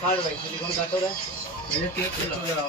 काट भाई सिलिकॉन काटो रहा मेरे टेप से लग रहा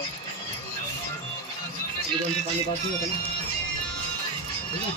सिलिकॉन से पानी पास नहीं होता ना ठीक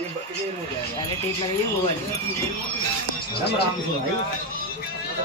ये बकरी हो वो वाली। राम राम भाई।